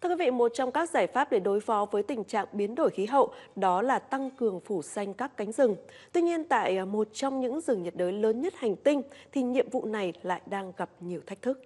Thưa quý vị, một trong các giải pháp để đối phó với tình trạng biến đổi khí hậu đó là tăng cường phủ xanh các cánh rừng. Tuy nhiên, tại à, một trong những rừng nhiệt đới lớn nhất hành tinh thì nhiệm vụ này lại đang gặp nhiều thách thức.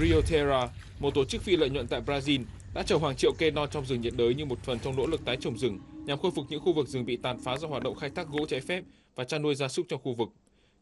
Rio Terra, một tổ chức phi lợi nhuận tại Brazil, đã trồng hàng triệu cây non trong rừng nhiệt đới như một phần trong nỗ lực tái trồng rừng nhằm khôi phục những khu vực rừng bị tàn phá do hoạt động khai thác gỗ trái phép và chăn nuôi gia súc trong khu vực.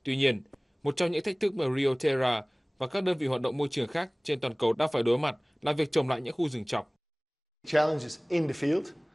Tuy nhiên, một trong những thách thức mà Rio Terra và các đơn vị hoạt động môi trường khác trên toàn cầu đang phải đối mặt là việc trồng lại những khu rừng trọc.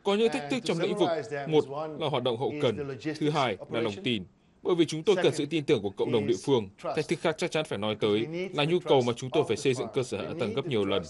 Có những thách thức trong lĩnh vực, một là hoạt động hậu cần, thứ hai là lòng tin. Bởi vì chúng tôi cần sự tin tưởng của cộng đồng địa phương. Thách thức khác chắc chắn phải nói tới là nhu cầu mà chúng tôi phải xây dựng cơ sở hạ tầng gấp nhiều lần.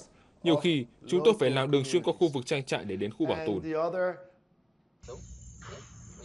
Nhiều khi, chúng tôi phải làm đường xuyên qua khu vực trang trại để đến khu bảo tồn.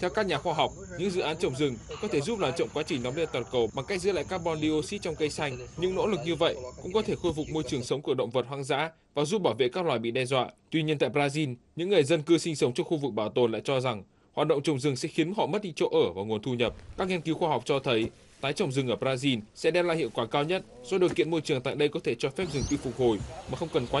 Theo các nhà khoa học, những dự án trồng rừng có thể giúp làm chậm quá trình nóng lên toàn cầu bằng cách giữ lại carbon dioxide trong cây xanh. Những nỗ lực như vậy cũng có thể khôi phục môi trường sống của động vật hoang dã và giúp bảo vệ các loài bị đe dọa. Tuy nhiên tại Brazil, những người dân cư sinh sống trong khu vực bảo tồn lại cho rằng hoạt động trồng rừng sẽ khiến họ mất đi chỗ ở và nguồn thu nhập. Các nghiên cứu khoa học cho thấy tái trồng rừng ở Brazil sẽ đem lại hiệu quả cao nhất do điều kiện môi trường tại đây có thể cho phép rừng tự phục hồi mà không cần quá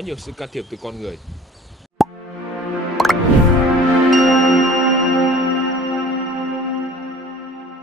nhiều sự can thiệp từ con người.